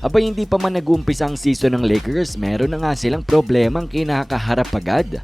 Abay hindi pa man nag-uumpisa ang season ng Lakers, meron na nga silang problemang kinakaharap agad.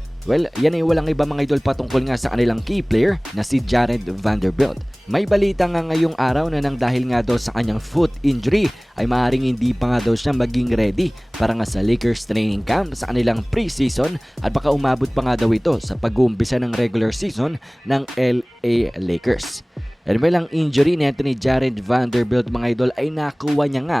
Well, yan ay walang iba mga idol patungkol nga sa kanilang key player na si Jared Vanderbilt. May balita nga ngayong araw na nang dahil nga daw sa kanyang foot injury ay maaaring hindi pa nga daw siya maging ready para nga sa Lakers training camp sa kanilang preseason at baka umabot pa nga daw ito sa pag-uumpisa ng regular season ng LA Lakers. And well, ang injury ni Anthony Jared Vanderbilt mga idol ay nakuha niya nga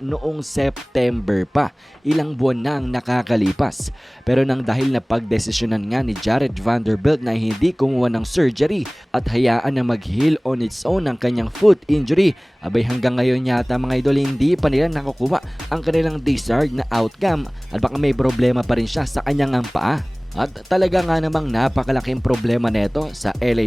noong September pa. Ilang buwan na ang nakakalipas. Pero nang dahil na pagdesisyonan nga ni Jared Vanderbilt na hindi kumuha ng surgery at hayaan na mag-heal on its own ang kanyang foot injury, abay hanggang ngayon yata mga idol hindi pa nila nakukuha ang kanilang desired na outcome at baka may problema pa rin siya sa kanyang paa. At talaga nga namang napakalaking problema neto sa LA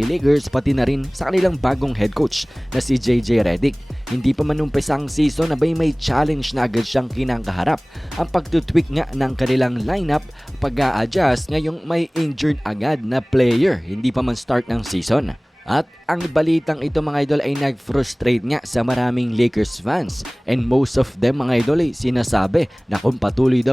Lakers pati na rin sa kanilang bagong head coach na si JJ Redick. Hindi pa man umpisa ang season abay may challenge na agad siyang kinakaharap. Ang pagtutweak nga ng kanilang lineup pag adjust ngayong may injured agad na player hindi pa man start ng season. At ang balitang ito mga idol ay nag-frustrate nga sa maraming Lakers fans. And most of them mga idol ay sinasabi na kung patuloy daw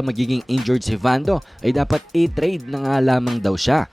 magiging injured si Vando ay dapat i-trade na nga lamang daw siya.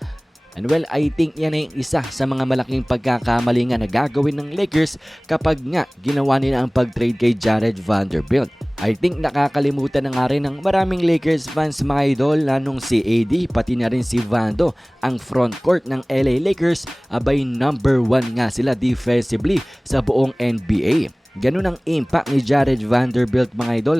And well, I think yan ay isa sa mga malaking pagkakamali nga na gagawin ng Lakers kapag nga ginawa nila ang pag-trade kay Jared Vanderbilt. I think nakakalimutan na nga rin ng maraming Lakers fans mga idol na nung si AD pati na rin si Vando ang front court ng LA Lakers abay number 1 nga sila defensively sa buong NBA. Ganun ang impact ni Jared Vanderbilt mga idol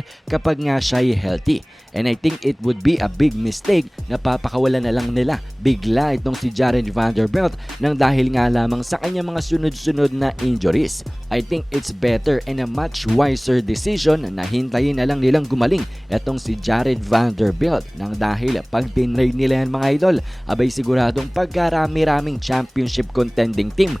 kapag nga siya ay healthy. And I think it would be a big mistake na papakawalan na lang nila bigla itong si Jared Vanderbilt nang dahil nga lamang sa kanyang mga sunod-sunod na injuries. I think it's better and a much wiser decision na hintayin na lang nilang gumaling itong si Jared Vanderbilt nang dahil pag tinrade nila yan mga idol, abay siguradong pagkarami-raming championship contending team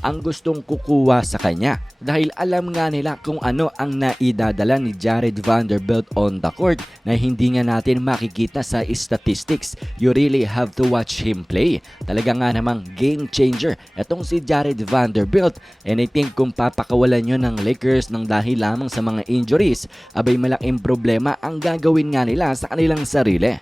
ang gustong kukuha sa kanya. Dahil alam nga nila kung ano ang naidadala ni Jared Vanderbilt on the court na hindi nga natin makikita sa statistics. You really have to watch him play. Talaga nga namang game changer itong si Jared Vanderbilt and I think kung papakawalan nyo ng Lakers ng dahil lamang sa mga injuries, abay malaking problema ang gagawin nga nila sa kanilang sarili.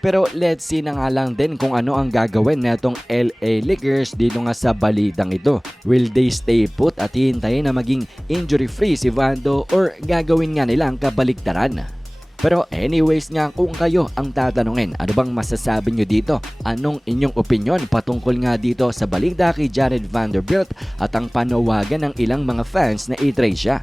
Pero let's see na nga lang din kung ano ang gagawin netong LA Lakers dito nga sa balitang ito. Will they stay put at hintayin na maging injury-free si Vando or gagawin nga nila ang kabaliktaran? Pero anyways nga kung kayo ang tatanungin, ano bang masasabi nyo dito? Anong inyong opinion patungkol nga dito sa balita kay Jared Vanderbilt at ang panawagan ng ilang mga fans na i-trade siya?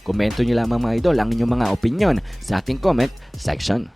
Komento nyo lamang mga idol ang inyong mga opinion sa ating comment section.